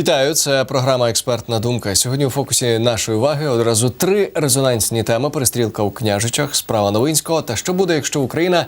Вітаю, це програма Експертна думка. Сьогодні у фокусі нашої уваги одразу три резонансні теми: перестрілка у княжичах, справа Новинського та що буде, якщо Україна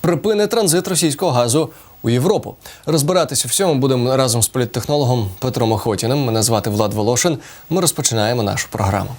припинить транзит російського газу у Європу. Розбиратися у всьому будемо разом з політтехнологом Петром Охотіним. Мене звати Влад Волошин. Ми розпочинаємо нашу програму.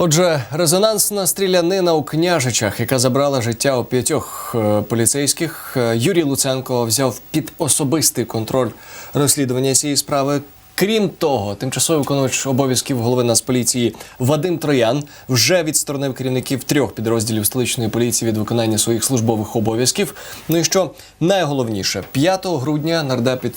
Отже, резонансна стрілянина у княжичах, яка забрала життя у п'ятьох е, поліцейських, Е, Юрій Луценко взяв під особистий контроль розслідування цієї справи. Крім того, тимчасовий виконувач обов'язків голови Нацполіції Вадим Троян вже відсторонив керівників трьох підрозділів столичної поліції від виконання своїх службових обов'язків. Ну і що найголовніше, 5 грудня нардеп від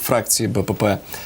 фракції БПП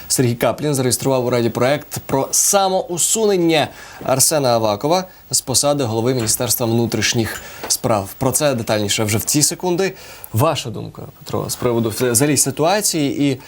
Сергій Каплін зареєстрував у раді проект про самоусунення Арсена Авакова з посади голови Міністерства внутрішніх справ. Про це детальніше вже в ці секунди. Ваша думка, Петро, з приводу взагалі ситуації і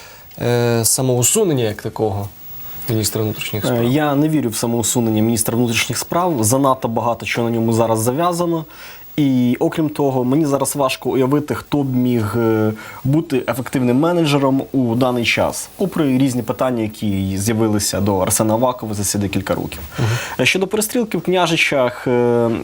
е, самоусунення як такого міністра внутрішніх Е, справ. Я не вірю в самоусунення міністра внутрішніх справ. Занадто багато що на ньому зараз зав'язано. І окрім того, мені зараз важко уявити, хто б міг е, бути ефективним менеджером у даний час, попри різні питання, які з'явилися до Арсена Авакова за ці декілька років. Е, Щодо перестрілки в княжичах,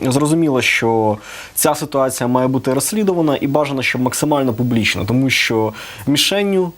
зрозуміло, що ця ситуація має бути розслідувана і бажано, щоб максимально публічно, тому що мішенню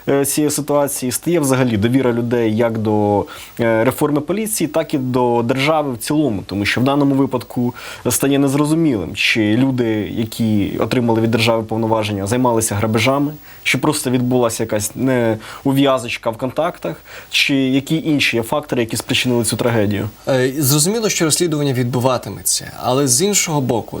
цієї ситуації стає взагалі довіра людей як до е, реформи поліції, так і до держави в цілому, тому що в даному випадку стає незрозумілим, чи люди, які отримали від держави повноваження, займалися грабежами, чи просто відбулася якась неув'язочка в контактах, чи які інші є фактори, які спричинили цю трагедію. Е, Зрозуміло, що розслідування відбуватиметься, але з іншого боку,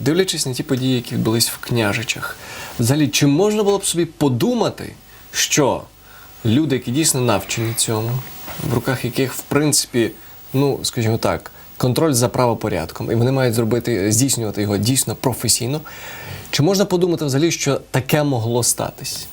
дивлячись на ті події, які відбулись в княжичах, взагалі, чи можна було б собі подумати, що люди, які дійсно навчені цьому, в руках яких, в принципі, ну скажімо так, контроль за правопорядком, і вони мають зробити, здійснювати його дійсно професійно. Чи можна подумати взагалі, що таке могло статись?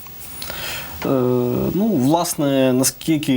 Е, Ну, власне, наскільки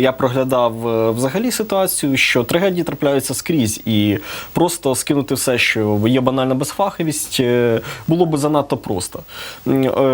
я проглядав е, взагалі ситуацію, що трагедії трапляються скрізь, і просто скинути все, що є банальна безфаховість, е, було би занадто просто.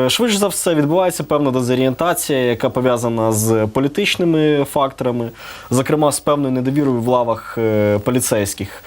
Швидше за все, відбувається певна дезорієнтація, яка пов'язана з політичними факторами, зокрема з певною недовірою в лавах поліцейських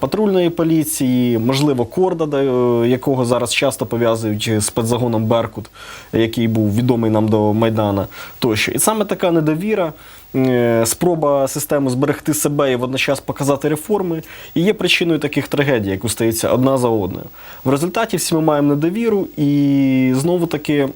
патрульної поліції, можливо, корда, якого зараз часто пов'язують з спецзагоном Беркут, який був відомий нам до Майдана тощо. І саме така недовіра, е, спроба системи зберегти себе і водночас показати реформи, і є причиною таких трагедій, які стаються одна за одною. В результаті всі ми маємо недовіру, і знову таки.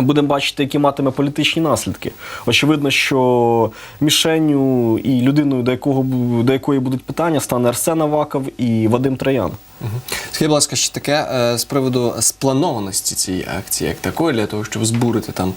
Будемо бачити, які матиме політичні наслідки. Очевидно, що мішенню і людиною, до якого до якої будуть питання, стане Арсен Аваков і Вадим Троян. Мгм. Скажіть, будь ласка, ще таке е, з приводу спланованості цієї акції, як такої, для того, щоб збурити там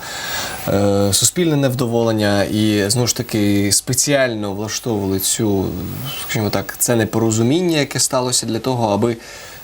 е, суспільне невдоволення і знову ж таки спеціально влаштовували цю, скажімо так, це непорозуміння, яке сталося для того, аби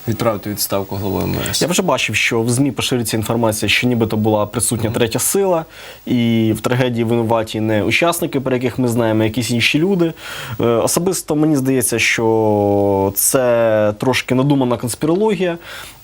відправити відставку головою МВС. Я вже бачив, що в ЗМІ поширюється інформація, що нібито була присутня третя сила, і в трагедії винуваті не учасники, про яких ми знаємо, а якісь інші люди. Е, Особисто мені здається, що це трошки надумана конспірологія.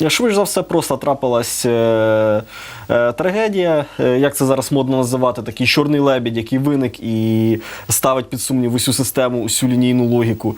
Швидше за все, просто трапилась е, е, трагедія, як це зараз модно називати, такий чорний лебідь, який виник і ставить під сумнів усю систему, усю лінійну логіку.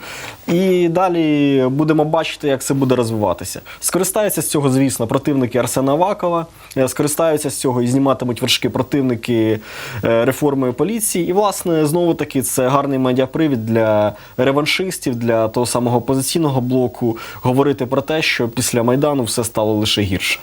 І далі будемо бачити, як це буде розвиватися. Скористаються з цього, звісно, противники Арсена Авакова, е, скористаються з цього і зніматимуть вершки противники е, реформи поліції. І, власне, знову таки, це гарний медіапривід для реваншистів, для того самого опозиційного блоку говорити про те, що після Майдану все стало лише гірше.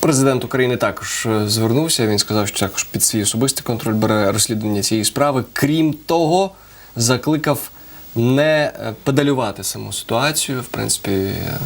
Президент України також е, звернувся. Він сказав, що також під свій особистий контроль бере розслідування цієї справи. Крім того, закликав не е, педалювати саму ситуацію. В принципі, е,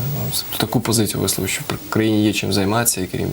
таку позицію висловив, що в країні є чим займатися, і крім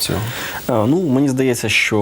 цього. Е, Ну, мені здається, що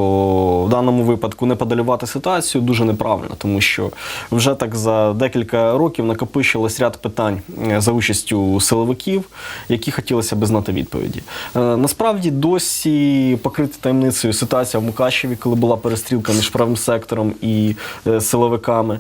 в даному випадку не подалювати ситуацію дуже неправильно, тому що вже так за декілька років накопичилось ряд питань е, за участю силовиків, які хотілося би знати відповіді. Е, Насправді досі покрита таємницею ситуація в Мукачеві, коли була перестрілка між правим сектором і силовиками.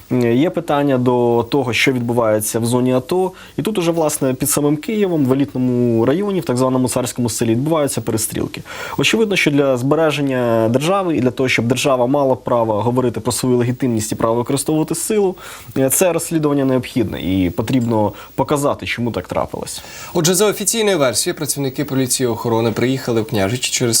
Є питання до того, що відбувається в зоні АТО, і тут уже власне під самим Києвом, в елітному районі, в так званому царському селі, відбуваються перестрілки. Висновки. Очевидно, що для збереження держави і для того, щоб держава мала право говорити про свою легітимність і право використовувати силу, е, це розслідування необхідне і потрібно показати, чому так трапилось. Отже, за офіційною версією, працівники поліції охорони приїхали в княжичі через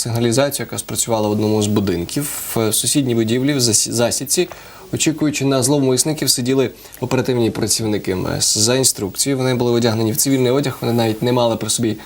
сигналізацію, яка спрацювала в одному з будинків. В сусідній будівлі в засі- засідці, очікуючи на зловмисників, сиділи оперативні працівники МС. За інструкцією вони були одягнені в цивільний одяг, вони навіть не мали при собі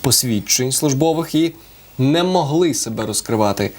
посвідчень службових і не могли себе розкривати.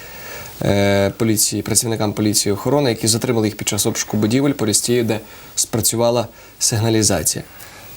е, Поліції, працівникам поліції охорони, які затримали їх під час обшуку будівель поряд з де спрацювала сигналізація.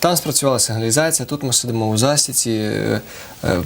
Там спрацювала сигналізація, тут ми сидимо у засідці. Е, е,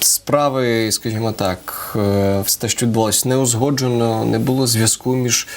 Справи, скажімо так, е, все що відбулося, не узгоджено, не було зв'язку між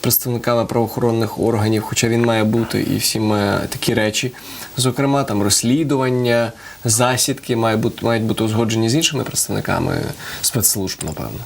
представниками правоохоронних органів, хоча він має бути і всі такі речі. Зокрема, там розслідування, засідки мають бути, мають бути узгоджені з іншими представниками спецслужб, напевно.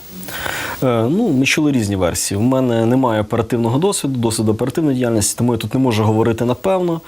Е, Ну, ми чули різні версії. У мене немає оперативного досвіду, досвіду оперативної діяльності, тому я тут не можу говорити напевно.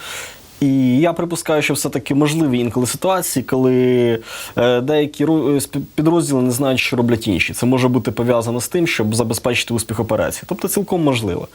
І я припускаю, що все-таки можливі інколи ситуації, коли е, деякі е, підрозділи не знають, що роблять інші. Це може бути пов'язано з тим, щоб забезпечити успіх операції. Тобто цілком можливо.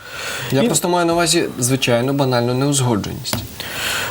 Я І- просто маю на увазі звичайно банальну неузгодженість,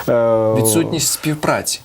Е, відсутність співпраці.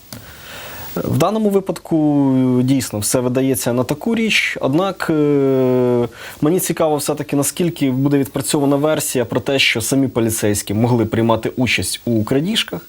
В даному випадку дійсно все видається на таку річ. Однак е, мені цікаво, все-таки наскільки буде відпрацьована версія про те, що самі поліцейські могли приймати участь у крадіжках.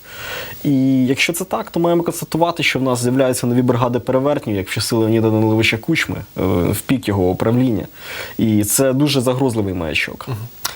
І якщо це так, то маємо констатувати, що в нас з'являються нові бригади перевертнів, як в часи Леоніда Даниловича Кучми е, в пік його управління. І це дуже загрозливий маячок.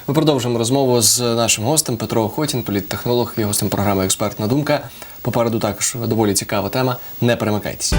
Ми продовжимо розмову з нашим гостем Петро Охотін, політтехнолог і гостем програми Експертна думка. Попереду також доволі цікава тема. Не перемикайтеся.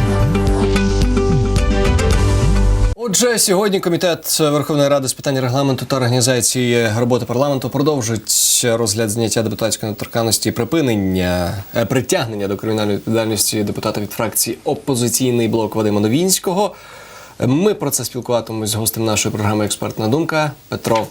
Отже, сьогодні комітет Верховної Ради з питань регламенту та організації роботи парламенту продовжить розгляд зняття депутатської недоторканності і припинення е, притягнення до кримінальної відповідальності депутата від фракції Опозиційний блок Вадима Новінського. Ми про це спілкуватимемось з гостем нашої програми Експертна думка Петро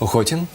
Охотін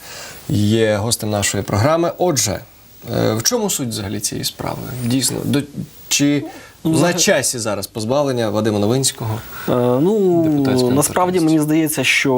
є гостем нашої програми. Отже, в чому суть взагалі цієї справи? Дійсно, до чи на часі зараз позбавлення Вадима Новинського? Е, Ну насправді мені здається, що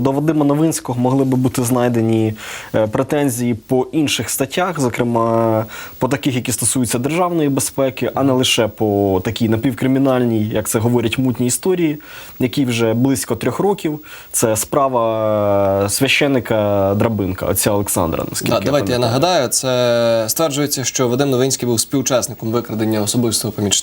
до Вадима Новинського могли би бути знайдені е, претензії по інших статтях, зокрема по таких, які стосуються державної безпеки, а не лише по такій напівкримінальній, як це говорять, мутній історії, якій вже близько трьох років. Це справа е, священника Драбинка, отця Олександра. Наскільки Да, давайте я нагадаю. Це стверджується, що Вадим Новинський був співучасником викрадення особистого помічника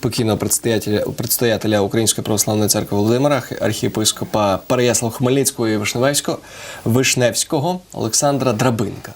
покійного предстоятеля, предстоятеля Української православної церкви Володимира, архієпископа Переяслав Хмельницького і Вишневського Вишневського Олександра Драбинка.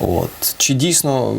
От чи дійсно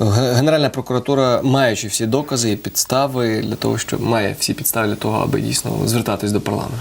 Генеральна прокуратура, маючи всі докази і підстави для того, що має всі підстави для того, аби дійсно звертатись до парламенту.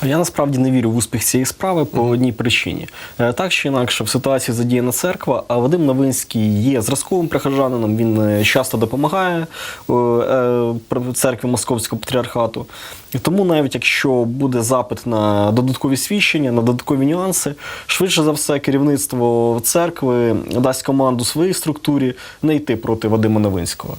А Я насправді не вірю в успіх цієї справи по одній причині. Е, Так чи інакше, в ситуації задіяна церква, а Вадим Новинський є зразковим прихожанином, він е, часто допомагає е, церкві Московського патріархату. І тому, навіть якщо буде запит на додаткові свідчення, на додаткові нюанси, швидше за все, керівництво церкви дасть команду своїй структурі не йти проти Вадима Новинського.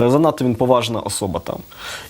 Е, Занадто він поважна особа там.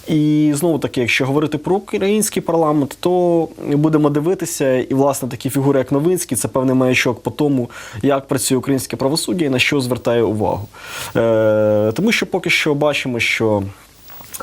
І знову таки, якщо говорити про український парламент, то будемо дивитися, і власне такі фігури, як Новинський, це певний маячок по тому, як працює українське правосуддя і на що звертає увагу. Е, тому що поки що бачимо, що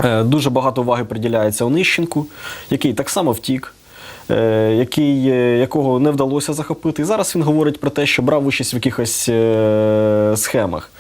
е, дуже багато уваги приділяється Онищенку, який так само втік. Е, Який, е, якого не вдалося захопити. І зараз він говорить про те, що брав участь в якихось е, схемах.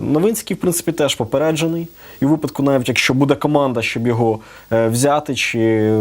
Новинський, в принципі, теж попереджений. І в випадку, навіть якщо буде команда, щоб його взяти, чи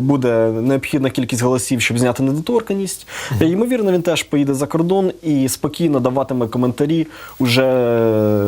буде необхідна кількість голосів, щоб зняти недоторканність, е, ймовірно, він теж поїде за кордон і спокійно даватиме коментарі уже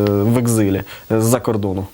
в екзилі з-за кордону.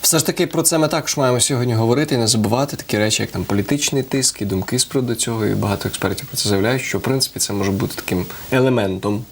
Все ж таки про це ми також маємо сьогодні говорити і не забувати такі речі, як там політичний тиск і думки з приводу цього. І багато експертів про це заявляють, що в принципі це може бути таким елементом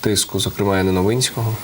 тиску, зокрема і не Новинського.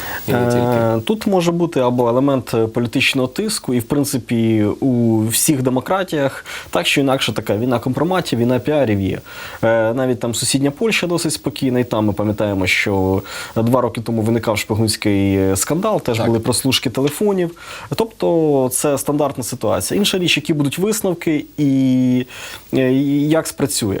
Е, Тут може бути або елемент е, політичного тиску, і в принципі у всіх демократіях так чи інакше така війна компроматів, війна піарів є. Е, Навіть там сусідня Польща досить спокійна, і там ми пам'ятаємо, що два роки тому виникав шпигунський скандал, теж Так. були прослушки телефонів. Тобто це стандартна ситуація. Інша річ, які будуть висновки, і і як спрацює,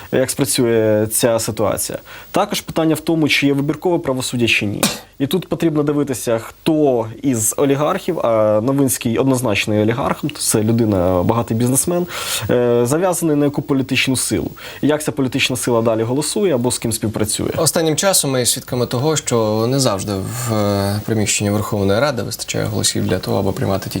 як спрацює ця ситуація. Також питання в тому, чи є вибіркове правосуддя чи ні. І тут потрібно дивитися, хто із олігархів, а Новинський однозначно є олігархом, це людина, багатий бізнесмен, е, зав'язаний на яку політичну силу. Як ця політична сила далі голосує або з ким співпрацює. Останнім часом ми свідками того, що не завжди в е, приміщенні Верховної Ради вистачає голосів для того, аби приймати ті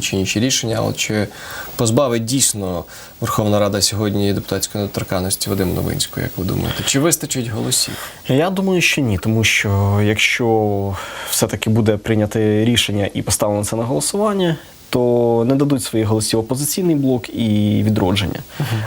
чи інші рішення. А От чи позбавить дійсно Верховна Рада сьогодні депутатської недоторканності Вадим Новинського, як ви думаєте? Чи вистачить голосів? Я думаю, що ні, тому що якщо все-таки буде прийнято рішення і поставлено це на голосування. То не дадуть своїх голосів опозиційний блок і відродження.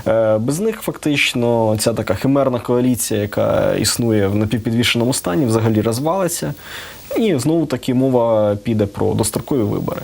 Е, Без них фактично ця така химерна коаліція, яка існує в напівпідвішеному стані, взагалі розвалиться. І знову таки мова піде про дострокові вибори.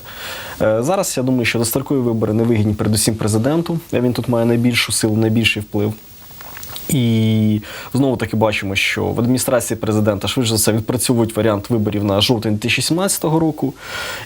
Е, Зараз я думаю, що дострокові вибори не вигідні передусім президенту. Він тут має найбільшу силу, найбільший вплив. І знову таки бачимо, що в адміністрації президента швидше за все відпрацьовують варіант виборів на жовтень 2017 року.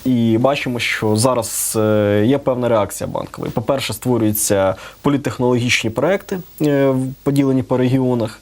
І бачимо, що зараз е, є певна реакція банкової. По-перше, створюються політтехнологічні проекти, е, поділені по регіонах.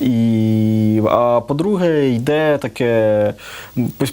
І, а по-друге, йде таке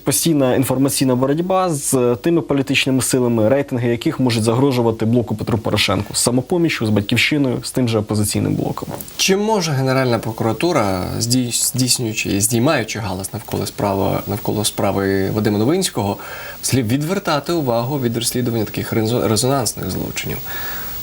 постійна інформаційна боротьба з тими політичними силами, рейтинги яких можуть загрожувати блоку Петру Порошенку з самопоміччю, з батьківщиною, з тим же опозиційним блоком. Чи може Генеральна прокуратура, здійснюючи і здіймаючи галас навколо справи навколо справи Вадима Новинського, слід відвертати увагу від розслідування таких резонансних злочинів?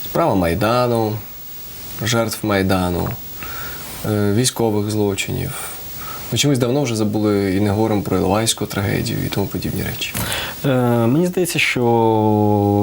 Справа Майдану, жертв Майдану, е, військових злочинів. Ми чомусь давно вже забули і не говоримо про Іловайську трагедію і тому подібні речі. Е, мені здається, що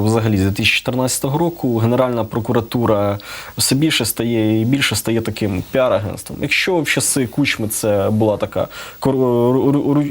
взагалі з 2014 року Генеральна прокуратура все більше стає і більше стає таким піар-агентством. Якщо в часи кучми це була така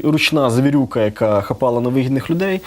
ручна звірюка, яка хапала невигідних людей.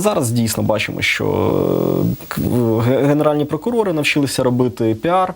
Зараз дійсно бачимо, що е, генеральні прокурори навчилися робити піар.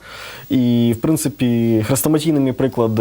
І, в принципі, хрестоматійним приклад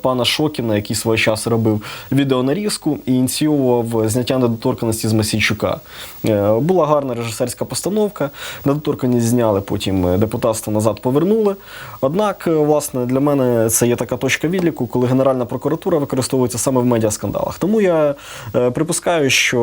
пана Шокіна, який свого часу робив відеонарізку і ініціював зняття недоторканості з Масійчука. Е, Була гарна режисерська постановка. Недоторканість зняли, потім депутатство назад повернули. Однак, е, власне, для мене це є така точка відліку, коли Генеральна прокуратура використовується саме в медіаскандалах. Тому я припускаю, що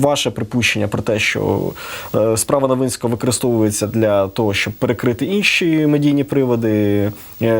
ваше припущення про те, що е, справа Новинського використовується для того, щоб перекрити інші медійні приводи, е,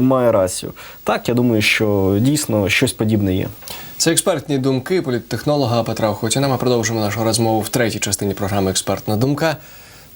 має рацію. Так, я думаю, що дійсно щось подібне є. Це експертні думки політтехнолога Петра Охотіна. Ми продовжимо нашу розмову в третій частині програми Експертна думка.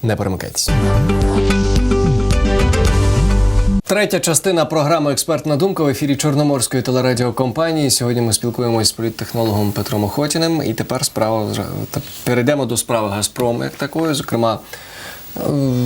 Не перемикайтеся. Третя частина програми Експертна думка в ефірі Чорноморської телерадіокомпанії. Сьогодні ми спілкуємося з політтехнологом Петром Охотіним. І тепер справа та- перейдемо до справи Газпрому як такої. Зокрема, е,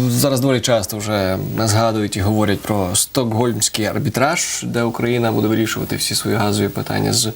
зараз доволі часто вже згадують і говорять про стокгольмський арбітраж, де Україна буде вирішувати всі свої газові питання з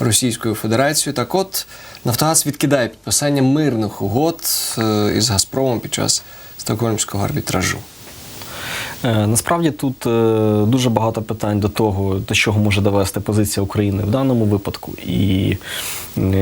Російською Федерацією. Так от Нафтогаз відкидає підписання мирних угод е, із Газпромом під час стокгольмського арбітражу. Е, Насправді тут е, дуже багато питань до того, до чого може довести позиція України в даному випадку. І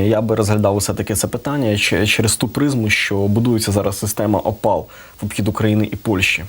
я би розглядав усе таки це питання через ту призму, що будується зараз система опал в обхід України і Польщі.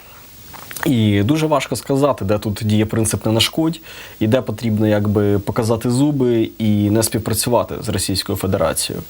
І дуже важко сказати, де тут діє принцип не нашкодь, і де потрібно якби показати зуби і не співпрацювати з Російською Федерацією.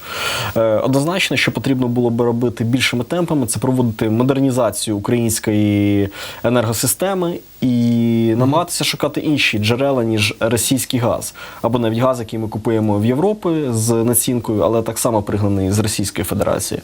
Е, однозначно, що потрібно було би робити більшими темпами, це проводити модернізацію української енергосистеми і намагатися шукати інші джерела, ніж російський газ, або навіть газ, який ми купуємо в Європі з націнкою, але так само пригнаний з Російської Федерації.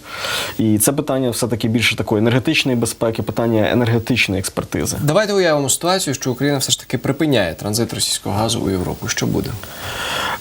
І це питання все-таки більше такої енергетичної безпеки, питання енергетичної експертизи. Давайте уявимо ситуацію, що Україна все ж таки припиняє транзит російського газу у Європу. Що буде?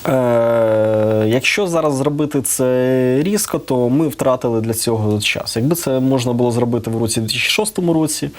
Е, якщо зараз зробити це різко, то ми втратили для цього час. Якби це можна було зробити в році 2006 році,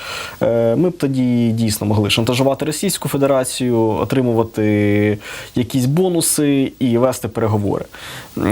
е, ми б тоді дійсно могли шантажувати Російську Федерацію, отримувати якісь бонуси і вести переговори.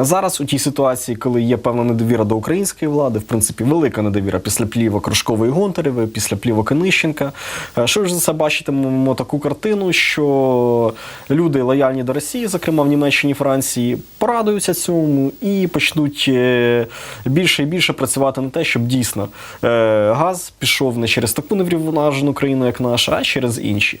Зараз у тій ситуації, коли є певна недовіра до української влади, в принципі, велика недовіра після плівок Рожкової Гонтарєвої, після плівок Онищенка. Е, Що ж за це бачитимемо таку картину, що люди лояльні до Росії, зокрема в Німеччині, Франції, порадуються цьому і почнуть е, більше і більше працювати на те, щоб дійсно е, газ пішов не через таку неврівноважену країну, як наша, а через інші.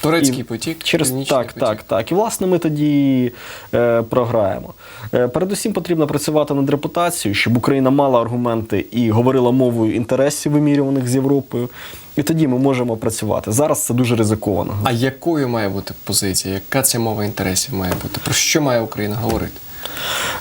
Турецький І потік, Через так, потік. так, так. І власне ми тоді е, програємо. Е, передусім потрібно працювати над репутацією, щоб Україна мала аргументи і говорила мовою інтересів, вимірюваних з Європою. І тоді ми можемо працювати. Зараз це дуже ризиковано. А якою має бути позиція? Яка ця мова інтересів має бути? Про що має Україна говорити?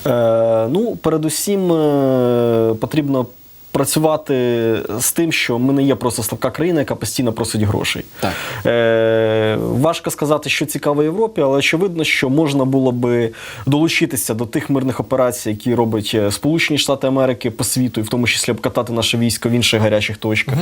Е, ну, передусім е, потрібно працювати з тим, що ми не є просто слабка країна, яка постійно просить грошей. Так. Е, важко сказати, що цікаво Європі, але очевидно, що можна було би долучитися до тих мирних операцій, які робить е, Сполучені Штати Америки по світу, і в тому числі обкатати наше військо в інших гарячих точках.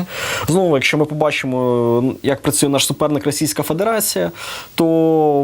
Знову, якщо ми побачимо, як працює наш суперник Російська Федерація, то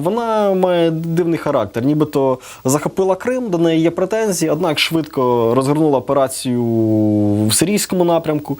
вона має дивний характер. Нібито захопила Крим, до неї є претензії, однак швидко розгорнула операцію в сирійському напрямку.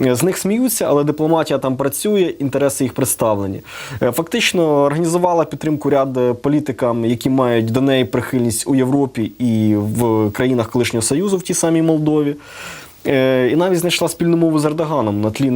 Е, З них сміються, але дипломатія там працює, інтереси їх представлені. Е, Фактично організувала підтримку ряд е, політикам, які мають до неї прихильність у Європі і в країнах колишнього Союзу, в тій самій Молдові. І навіть знайшла спільну мову з Ердоганом на тлі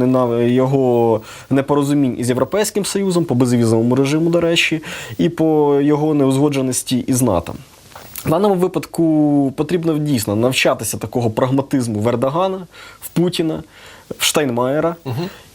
його непорозумінь із Європейським Союзом по безвізовому режиму, до речі, і по його неузгодженості із НАТО. В даному випадку потрібно дійсно навчатися такого прагматизму в Ердогана, в Путіна, в Штайнмаєра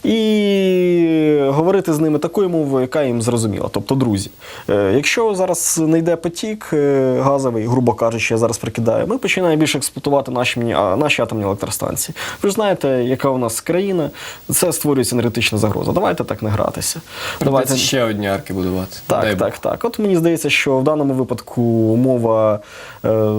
і говорити з ними такою мовою, яка їм зрозуміла, тобто друзі. Е, Якщо зараз не йде потік е, газовий, грубо кажучи, я зараз прикидаю, ми починаємо більше експлуатувати наші, наші атомні електростанції. Ви ж знаєте, яка у нас країна, це створюється енергетична загроза. Давайте так не гратися. Давайте ще одні арки будувати. Так, Дай так, так. От мені здається, що в даному випадку мова е,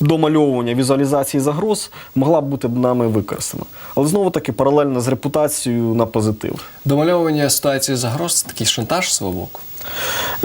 домальовування візуалізації загроз могла б бути б нами використана. Але знову таки паралельно з репутацією на позитив. Домальовування ситуації загроз це такий шантаж свого боку.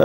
Е,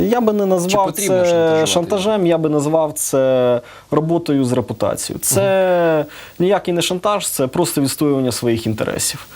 я би не назвав це шантажем, я би назвав це роботою з репутацією. Це ніякий не шантаж, це просто відстоювання своїх інтересів.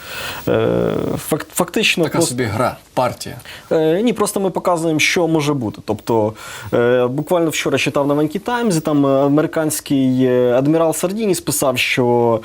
Е, фактично, Така просто... собі гра, партія. Е, ні, просто ми показуємо, що може бути. Тобто, буквально вчора читав новенький Таймс, і там американський адмірал Сардіні списав, що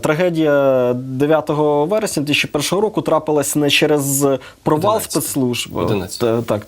трагедія 9 вересня 2001 року трапилась не через провал 11. спецслужб. 11. Е, Так,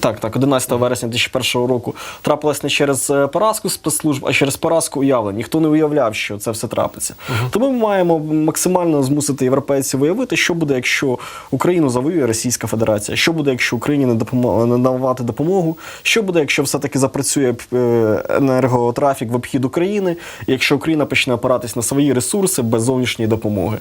так, так, 11 вересня 2001 року трапилась не через е, поразку спецслужб, а через поразку уявлень. Ніхто не уявляв, що це все трапиться. Тому ми маємо максимально змусити європейців уявити, що буде, якщо Україну завоює Російська Федерація, що буде, якщо Україні не допомо- не надавати допомогу, що буде, якщо все-таки запрацює е, енерготрафік в обхід України, якщо Україна почне опиратись на свої ресурси без зовнішньої допомоги.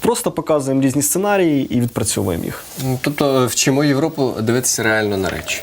Просто показуємо різні сценарії і відпрацьовуємо їх. Тобто вчимо Європу дивитися реально на речі.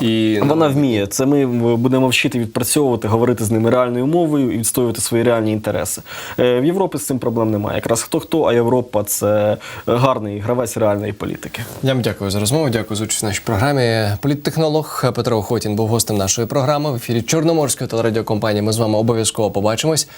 І ну, Вона вміє. Це ми будемо вчити відпрацьовувати, говорити з ними реальною мовою і відстоювати свої реальні інтереси. Е, В Європі з цим проблем немає. Якраз хто хто, а Європа це гарний гравець реальної політики. Я вам дякую за розмову. Дякую за участь в нашій програмі. Політтехнолог Петро Охотін був гостем нашої програми в ефірі Чорноморської телерадіокомпанії. Ми з вами обов'язково побачимось.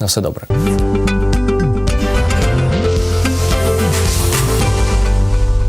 На все добре.